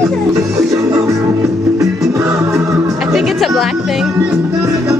I think it's a black thing.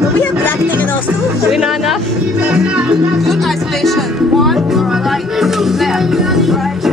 But we have black thing in those too. We not enough. Good isolation. One, right, left, right, left, right.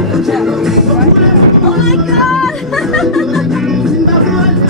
Oh my god!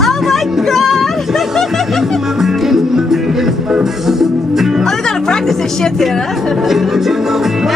oh my god! oh, we gotta practice this shit here, huh?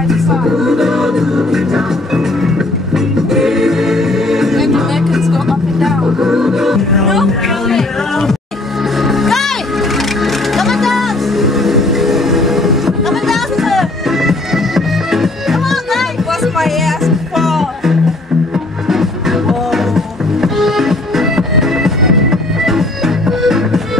side to side. And Jamaicans go up and down. No,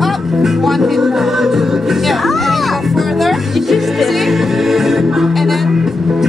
up, one hip down. Yeah, and then you go further. See? And then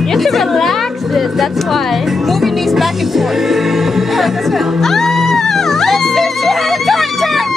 You have to relax this. That's why. move your knees back and forth. Yeah, that's it. Ah! That's it. She had a turn, turn.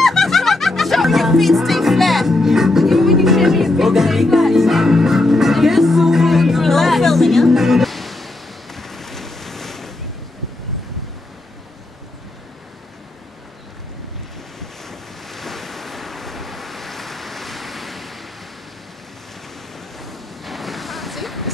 Show your feet stay flat. Even when you shimmy, your feet stay flat. Yes. No Relax. filming, huh?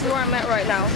Where I'm at right now.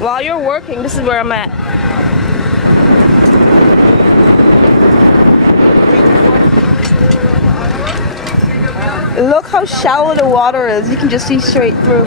While you're working, this is where I'm at. Look how shallow the water is. You can just see straight through.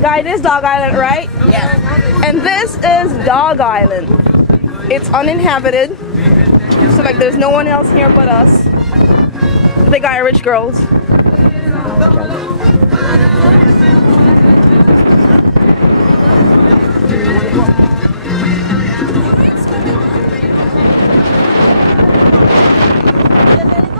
Guy, this Dog Island, right? Yeah. And this is Dog Island. It's uninhabited. So like there's no one else here but us. They got rich girls.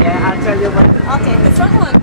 Yeah, I'll tell you what. Okay, the front one.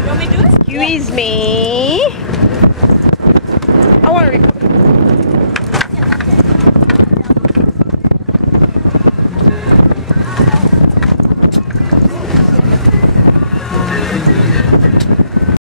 You want me to do it? Excuse me.